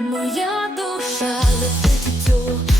Моя душа летить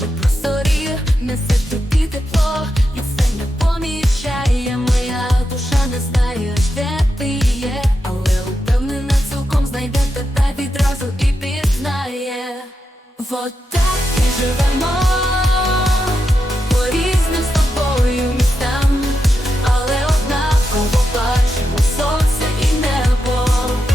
у просторі, несе тобі тепло, і це не помічає. Моя душа не знає, де ти є, але упевнена цілком знайде тебе відразу і пізнає. Вот так і живемо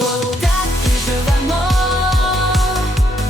і живемо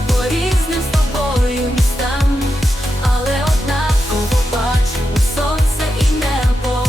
по різним з тобою містам, але однаково бачимо сонце і небо.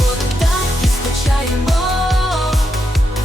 От так і скучаємо,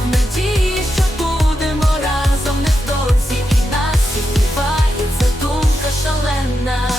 надії, що будемо разом невдовзі, і нас зігрівається думка шалена.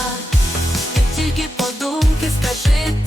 Тільки подумки скажи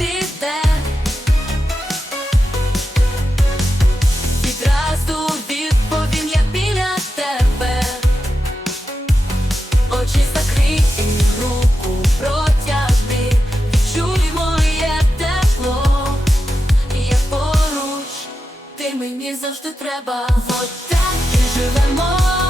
мені завжди треба. Вот так і живемо